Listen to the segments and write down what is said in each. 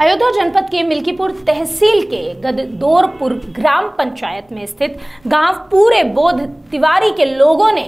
अयोध्या जनपद के मिल्कीपुर तहसील के गददौरपुर ग्राम पंचायत में स्थित गाँव पूरे बोध तिवारी के लोगों ने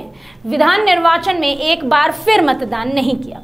विधान निर्वाचन में एक बार फिर मतदान नहीं किया।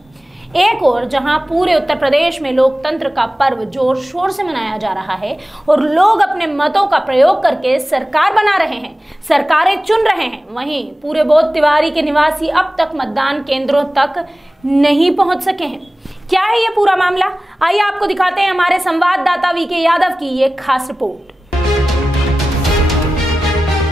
एक और जहाँ पूरे उत्तर प्रदेश में लोकतंत्र का पर्व ज़ोर शोर से मनाया जा रहा है और लोग अपने मतों का प्रयोग करके सरकार बना रहे हैं, सरकारें चुन रहे हैं, वहीं पूरे बोध तिवारी के निवासी अब तक मतदान केंद्रों तक नहीं पहुँच सके हैं। क्या है ये पूरा मामला? आइए आपको दिखाते हैं हमारे संवाददाता वी यादव की ये खास रिपोर्ट।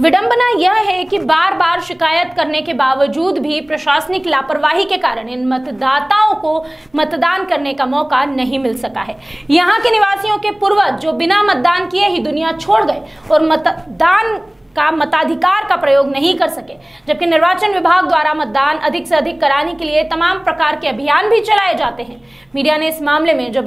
विडंबना यह है कि बार बार शिकायत करने के बावजूद भी प्रशासनिक लापरवाही के कारण इन मतदाताओं को मतदान करने का मौका नहीं मिल सका है। यहाँ के निवासियों के पूर्वज जो बिना मतदान किए ही दुनिया छोड़ गए और मतदान का मताधिकार का प्रयोग नहीं कर सके। जबकि निर्वाचन विभाग द्वारा मतदान अधिक से अधिक कराने के लिए तमाम प्रकार के अभियान भी चलाए जाते हैं। मीडिया ने इस मामले में जब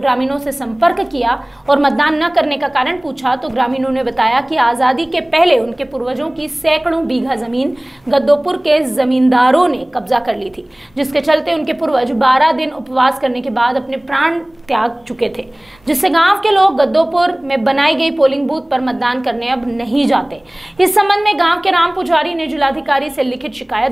ग्रामीणों से संपर्क किया और मतदान न करने का कारण पूछा तो ग्रामीणों ने बताया कि आज़ादी के पहले उनके पूर्वजों की सैकड़ों बीघा ज़मीन गद्दोपुर के जमींदारों ने कब्जा कर ली थी, जिसके चलते उनके पूर्वज बारह दिन उपवास करने के बाद अपने प्राण त्याग चुके थे, जिससे गाँव के लोग गद्दोपुर में बनाई गई पोलिंग बूथ पर मतदान करने अब नहीं जाते। इस संबंध में गाँव के राम पुजारी ने जिलाधिकारी से लिखित शिकायत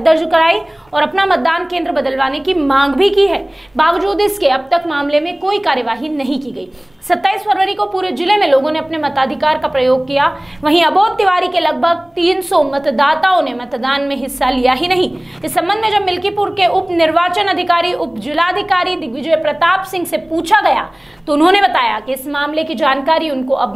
दर्ज कराई और अपना मतदान केंद्र बदलवाने की मांग भी की है। बावजूद इसके अब तक मामले में कोई कार्यवाही नहीं की गई। 27 फरवरी को पूरे ज़िले में लोगों ने अपने मताधिकार का प्रयोग किया। वहीं अबोध तिवारी के लगभग 300 मतदाताओं ने मतदान में हिस्सा लिया ही नहीं। इस संबंध में जब मिल्कीपुर के उप निर्वाचन अधिकारी, उप जिलाधिकारी दिग्विजय प्रताप सिंह से पूछा गया तो उन्होंने बताया कि इस मामले की जानकारी उनको अब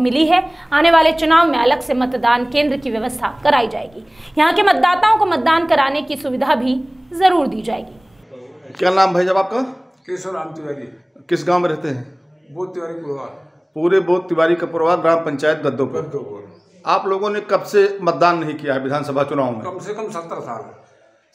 मिली है। आने वाले चुनाव में अलग से मतदान केंद्र की व्यवस्था कराई जाएगी। यहाँ के मतदाताओं को मतदान कराने की सुविधा भी ज़रूर दी जाएगी। क्या नाम भाई जब आपका? केशव राम तिवारी। किस गाँव में रहते हैं? बहुत तिवारी पुरवार। पूरे बोध तिवारी का पुरवा ग्राम पंचायत गद्दोपुर गद्दोपुर आप लोगों ने कब से मतदान नहीं किया है विधानसभा चुनाव में? कम से कम सत्तर साल।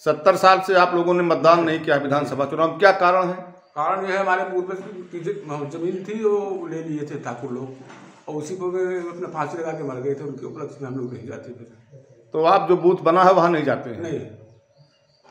सत्तर साल से आप लोगों ने मतदान नहीं किया है विधानसभा चुनाव में। क्या कारण है? कारण यह है हमारे पूर्वज की ज़मीन थी वो ले लिए थे ठाकुर लोग। और उसी पर वे अपने फांसी लगा के मर गए थे उनके उपलक्ष्य में हम लोग नहीं जाते थे। तो आप जो बूथ बना है वहाँ नहीं जाते हैं? नहीं।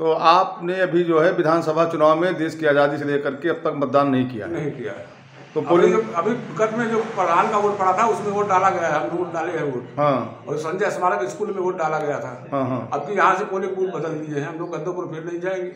तो आपने अभी जो है विधानसभा चुनाव में देश की आज़ादी से लेकर के अब तक मतदान नहीं किया नहीं किया। है तो अभी पोलिंग जो अभी गत में जो प्रधान का वोट पड़ा था उसमें वोट डाला गया है हम लोग वोट डाले हैं वोट। हाँ। और संजय स्मारक स्कूल में वोट डाला गया था। हाँ हाँ। अब तो यहाँ से पोलिंग बूथ बदल दिए हैं हम लोग गद्दोपुर फिर नहीं जाएँगे।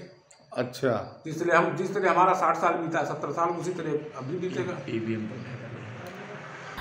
अच्छा। जिस तरह हम जिस तरह हमारा साठ साल बीता सत्तर साल उसी तरह अभी बीतेगा।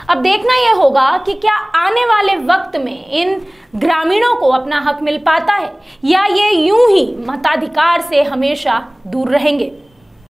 अब देखना यह होगा कि क्या आने वाले वक्त में इन ग्रामीणों को अपना हक मिल पाता है या ये यूँ ही मताधिकार से हमेशा दूर रहेंगे।